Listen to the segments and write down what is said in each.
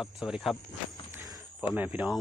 ครับสวัสดีครับพ่อแม่พี่น้อง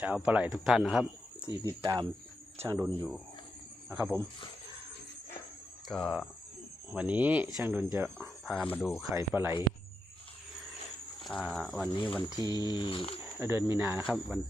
ชาวปลาไหลทุกท่านนะครับ ที่ติดตามช่างดนอยู่นะครับผม ก็วันนี้ช่างดนจะพามาดูไข่ปลาไหลวันนี้วันที่เดือนมีนานะครับ วัน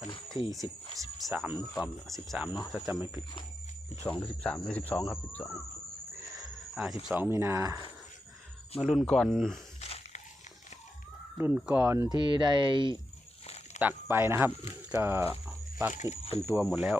วันที่สิบสิบสามหรือเปล่าสิบสามเนาะถ้าจำไม่ผิดสิบสองหรือสิบสามหรือสิบสองครับสิบสองอ่าสิบสองมีนาเมื่อรุ่นก่อน รุ่นก่อนที่ได้ตักไปนะครับ ก็ปักเป็นตัวหมดแล้ว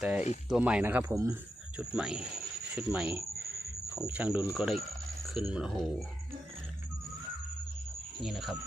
แต่อีกตัวใหม่นะครับ ผมชุดใหม่ ชุดใหม่ ของช่างดุลก็ได้ขึ้นมาโอ้โหนี่นะครับ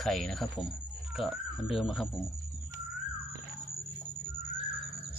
ไข่นะครับผมก็เหมือนเดิมนะครับผม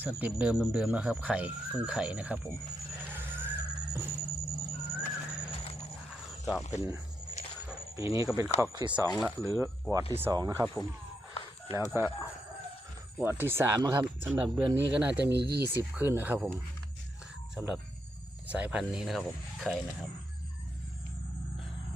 สเต็ปเดิมเดิมๆนะครับ ไข่เพิ่งไข่นะครับผม ก็เป็นปีนี้ก็เป็นคอกที่สองละหรือวอร์ดที่สองนะครับ ผมแล้วก็วอร์ดที่สามนะครับสำหรับเดือนนี้ก็น่าจะมียี่สิบขึ้นนะครับ ผมสำหรับสายพันธุ์นี้นะครับ ผมไข่นะครับ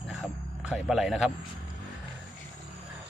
นะครับ ไข่ปลาไหลนะครับ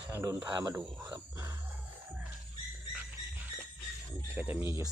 ช่างโดนพามาดูครับก็จะมีอยู่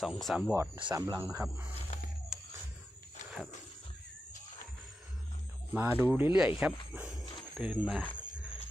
สองสามวอร์ดสามลังนะครับ มาดูเรื่อยๆครับ เดินมา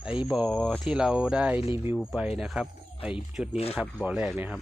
ไอ้บ่อที่เราได้รีวิวไปนะครับ ไอ้ชุดนี้นะครับบ่อแรกเนะครับ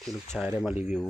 ที่ลูกชายได้มารีวิว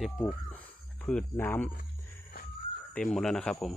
ได้ปลูกพืชน้ำเต็มหมดแล้วนะครับ ผม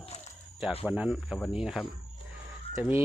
จากวันนั้นกับวันนี้นะครับ จะมี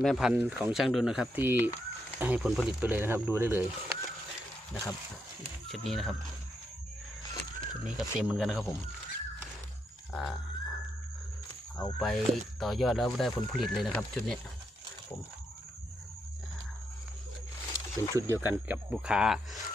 แม่พันธุ์ของช่างดุลนะครับ ที่ให้ผลผลิตไปเลยนะครับ ดูได้เลยนะครับ ชุดนี้นะครับ ชุดนี้ก็เต็มเหมือนกันนะครับผม เอาไปต่อยอดแล้วได้ผลผลิตเลยนะครับ ชุดนี้ผมเป็นชุดเดียวกันกับลูกค้า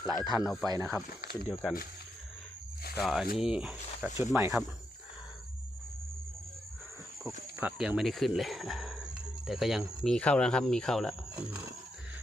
หลายท่านเอาไปนะครับ ชุดเดียวกัน ก็อันนี้ก็ชุดใหม่ครับพวกผักยังไม่ได้ขึ้นเลย แต่ก็ยังมีเข้าแล้วครับ มีเข้าแล้ว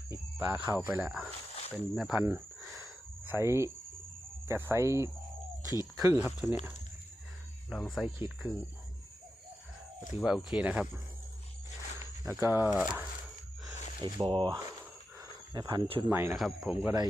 มีปลาเข้าไปแล้ว เป็นแม่พันธุ์ไซส์แกะไซส์ขีดครึ่งครับชุดนี้ ลองไซส์ขีดครึ่งก็ถือว่าโอเคนะครับ แล้วก็ไอ้บอไอ้พันชุดใหม่นะครับ ผมก็ได้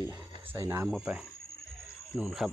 ใส่น้ำเข้าไปนู่นครับ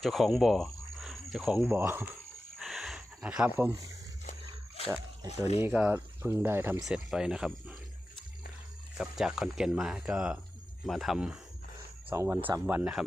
เจ้าของบ่อเจ้าของบ่อนะครับผมก็ไอ้ตัวนี้ก็เพิ่งได้ทำเสร็จไปนะครับ กลับจากคอนเกนมาก็มาทำสองวันสามวันนะครับ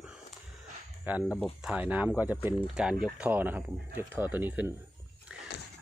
การระบบถ่ายน้ำก็จะเป็นการยกท่อนะครับผมยกท่อตัวนี้ขึ้น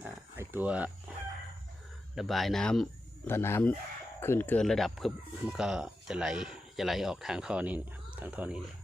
อไอตัวระบายน้ำถ้าน้ำขึ้นเกินระดับครับมันก็จะไหลจะไหลออกทางท่อนี้ทางท่อนี้เลย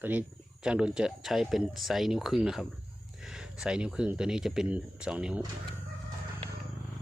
ตัวนี้จ้างโดนจะใช้เป็นไซส์นิ้วครึ่งนะครับไซส์นิ้วครึ่งตัวนี้จะเป็นสองนิ้ว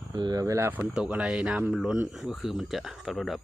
เผื่อเวลาฝนตกอะไรน้ำล้นก็คือมันจะปรับระดับ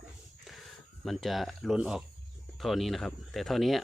มันจะล้นออกท่อนี้นะครับ แต่ท่อนี้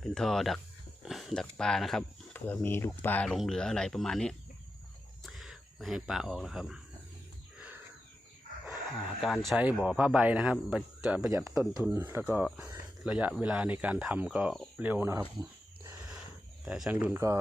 เป็นท่อดักดักปลานะครับเผื่อมีลูกปลาหลงเหลืออะไรประมาณนี้ไม่ให้ปลาออกนะครับาการใช้บ่อผ้าใบนะครับจะประหยัดต้นทุนแล้วก็ระยะเวลาในการทำก็เร็วนะครับผมแต่ช่างดุลก็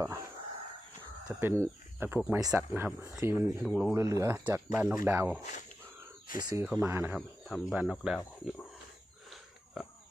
จะเป็นไอ้พวกไม้สักนะครับ ที่มันลงลงเหลือจากบ้านนกดาวที่ซื้อเข้ามานะครับทำบ้านนกดาวอยู่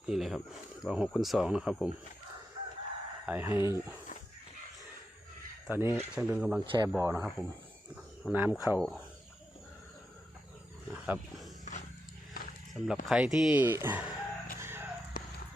นี่เลยครับบ่อหกคูณสองนะครับผมายให้ ตอนนี้ช่างดุลกำลังแช่บ่อนะครับ ผมน้ำเข้านะครับสำหรับใครที่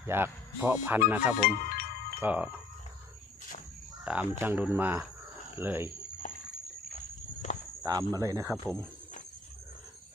อยากเพาะพันธุ์นะครับ ผมก็ตามช่างดุลมาเลย ตามมาเลยนะครับ ผม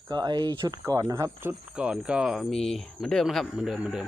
ก็ไอชุดก่อนนะครับ ชุดก่อนก็มีเหมือนเดิมนะครับ เหมือนเดิมเหมือนเดิม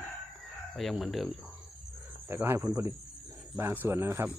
ก็ยังเหมือนเดิมอยู่แต่ก็ให้ผลผลิต บางส่วนนะครับ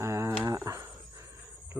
อา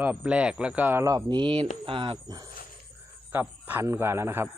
รอบแรกแล้วก็รอบนี้อ่ากับพันกว่าแล้วนะครับ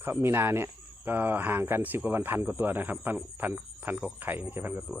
เขามีนาเนี่ยก็ห่างกันสิบกว่าวันพันกว่าตัวนะครับพันพันพันกว่าไข่ไม่ใช่พันกว่าตัว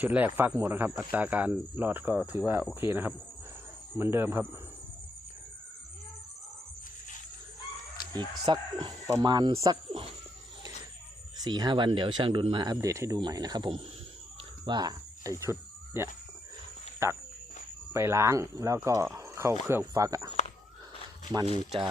ชุดแรกฟักหมดนะครับ อัตราการรอดก็ถือว่าโอเคนะครับ เหมือนเดิมครับ อีกสักประมาณสักสี่ห้าวันเดี๋ยวช่างดุลมาอัปเดตให้ดูใหม่นะครับผม ว่าไอชุดเนี่ยตักไปล้างแล้วก็เข้าเครื่องฟักอะมันจะ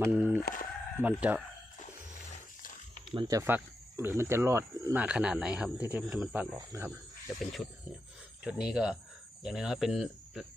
มันมันจะ มันจะฟักหรือมันจะรอดมากขนาดไหนครับ ที่ที่มันฟักออกนะครับ จะเป็นชุดชุดนี้ก็อย่างน้อยๆเป็น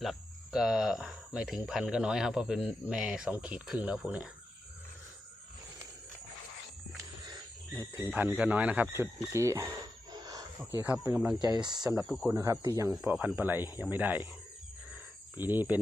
หลักก็ไม่ถึงพันก็น้อยครับ เพราะเป็นแม่สองขีดครึ่งแล้วพวกเนี้ยไม่ถึงพันก็น้อยนะครับ ชุดเมื่อกี้ โอเคครับเป็นกำลังใจสำหรับทุกคนนะครับ ที่ยังเพาะพันธุ์ปลาไหลยังไม่ได้ ปีนี้เป็น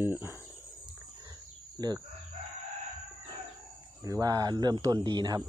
เลิก หรือว่าเริ่มต้นดีนะครับ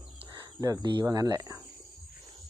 เลือกดีว่างั้นแหละ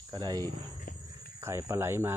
ก็ได้ไข่ปลาไหลมา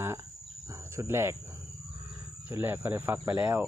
ชุดแรก ชุดแรกก็ได้ฟักไปแล้ว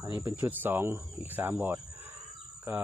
อันนี้เป็นชุดสองอีกสามบอดก็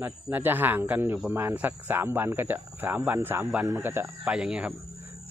นาน่าจะห่างกันอยู่ประมาณสักสามวันก็จะสามวันสามวันมันก็จะไปอย่างเงี้ยครับ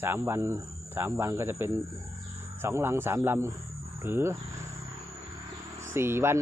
สามวัน สามวันก็จะเป็นสองลังสามลำหรือสี่วัน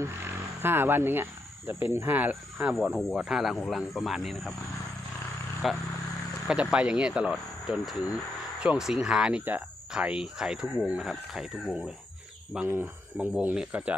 ห้าวันอย่างเงี้ย จะเป็นห้าห้าบอดหกบอดห้าลังหกลังประมาณนี้นะครับ ก็ก็จะไปอย่างเงี้ยตลอดจนถึงช่วงสิงหานี่จะไข่ไข่ทุกวงนะครับ ไข่ทุกวงเลย บางบางวงเนี่ยก็จะ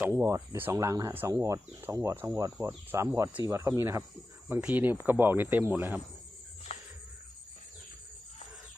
สองวอดหรือสองลังนะฮะสองวอดสองวอดสองวอดวอดสามวอดสี่วอดก็มีนะครับ บางทีเนี่ยกระบอกนี่เต็มหมดเลยครับ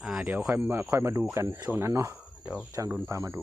อ่าเดี๋ยวค่อยมาค่อยมาดูกันช่วงนั้นเนาะเดี๋ยวช่างดุลพามาดู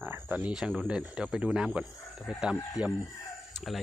อ่าตอนนี้ช่างดุลเดินเดี๋ยวไปดูน้ำก่อนเดี๋ยวไปตามเตรียมอะไร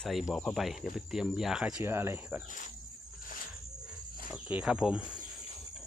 ใส่บ่อผ้าใบเดี๋ยวไปเตรียมยาฆ่าเชื้ออะไรก่อนโอเคครับผม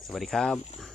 สวัสดีครับ